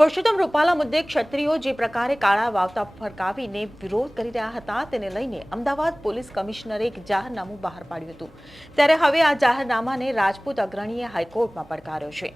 પુરુષોત્તમ રૂપાલા મુદ્દે ક્ષત્રિયો જે પ્રકારે કાળા વાવતા ફરકાવીને વિરોધ કરી રહ્યા હતા, તેને લઈને અમદાવાદ પોલીસ કમિશનરે એક જાહેરનામું બહાર પાડ્યું હતું. ત્યારે હવે આ જાહેરનામાને રાજપૂત અગ્રણીએ હાઈકોર્ટમાં પડકાર્યો છે.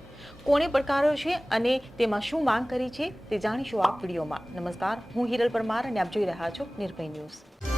કોણે પડકાર્યો છે અને તેમાં શું માંગ કરી છે, તે જાણીશું આ વિડીયોમાં. નમસ્કાર, હું હિરલ પરમાર અને આપ જોઈ રહ્યા છો નિર્ભય ન્યૂઝ.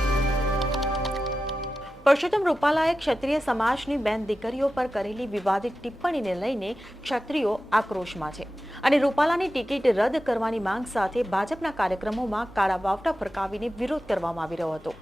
પરસોત્તમ રૂપાલાએ ક્ષત્રિય સમાજની બેન દીકરીઓ પર કરેલી વિવાદિત ટિપ્પણીને લઈને ક્ષત્રિયો આક્રોશમાં છે. અને રૂપાલાની ટિકિટ રદ કરવાની માંગ સાથે ભાજપના કાર્યક્રમોમાં કાળા વાવટા ફરકાવીને વિરોધ કરવામાં આવી રહ્યો હતો.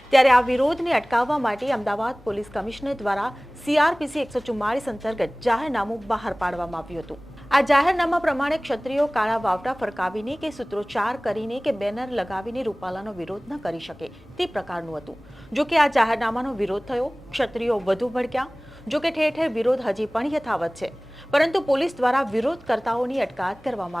ત્યારે આ વિરોધને અટકાવવા માટે અમદાવાદ પોલીસ કમિશનર દ્વારા સીઆરપીસી એકસો અંતર્ગત જાહેરનામું બહાર પાડવામાં આવ્યું હતું. આ જાહેરનામા પ્રમાણે ક્ષત્રિયો કાળા વાવટા ફરકાવીને કે સૂત્રોચ્ચાર કરીને કે બેનર લગાવીને રૂપાલાનો વિરોધ ન કરી શકે તે પ્રકારનું હતું. જો કે આ જાહેરનામાનો વિરોધ થયો, ક્ષત્રિયો વધુ ભડક્યા. જો કે ઠેર ઠેર વિરોધ હજી પણ યથાવત છે. પરંતુ પોલીસ દ્વારા વિરોધકર્તાઓની અટકાયત કરવામાં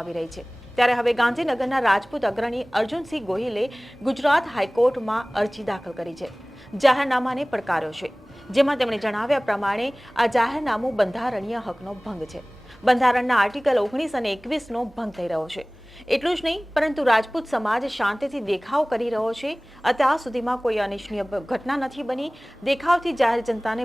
આવી રહી છે. ત્યારે હવે ગાંધીનગરના રાજપૂત અગ્રણી અર્જુનસિંહ ગોહિલે ગુજરાત હાઈકોર્ટમાં અરજી દાખલ કરી છે. જાહેરનામાને પડકાર્યો છે. જેમાં તેમણે જણાવ્યા પ્રમાણે આ જાહેરનામું બંધારણીય હકનો ભંગ છે. બંધારણના આર્ટિકલ ઓગણીસ અને એકવીસનો ભંગ થઈ રહ્યો છે. એટલું જ નહીં, પરંતુ રાજપૂત સમાજ શાંતિથી દેખાવ કરી રહ્યો છે. અત્યાર સુધીમાં કોઈ અનિચ્છનીય ઘટના નથી બની. દેખાવથી જાહેર જનતાને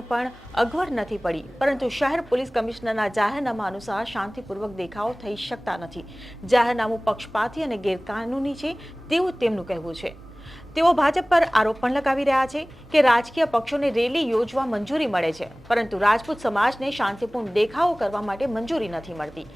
પણ અગવડ નથી પડી. પરંતુ શહેર પોલીસ કમિશનરના જાહેરનામા અનુસાર શાંતિપૂર્વક દેખાવ થઈ શકતા નથી. જાહેરનામું પક્ષપાતી અને ગેરકાનૂની છે તેવું તેમનું કહેવું છે. તેઓ ભાજપ પર આરોપ પણ લગાવી રહ્યા છે કે રાજકીય પક્ષોને રેલી યોજવા મંજૂરી મળે છે, પરંતુ રાજપૂત સમાજને શાંતિપૂર્ણ દેખાવો કરવા માટે મંજૂરી નથી મળતી.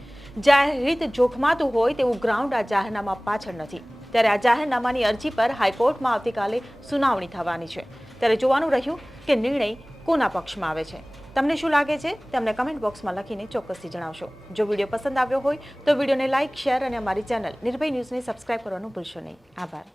જાહેર હિત જોખમાતું હોય તેવું ગ્રાઉન્ડ આ જાહેરનામા પાછળ નથી. ત્યારે આ જાહેરનામાની અરજી પર હાઈકોર્ટમાં આવતીકાલે સુનાવણી થવાની છે. ત્યારે જોવાનું રહ્યું કે નિર્ણય કોના પક્ષમાં આવે છે. તમને શું લાગે છે? તેમને કમેન્ટ બોક્સમાં લખીને ચોક્કસથી જણાવશો. જો વીડિયો પસંદ આવ્યો હોય તો વિડીયોને લાઇક શેર અને અમારી ચેનલ નિર્ભય ન્યૂઝને સબસ્ક્રાઇબ કરવાનું ભૂલશો નહીં. આભાર.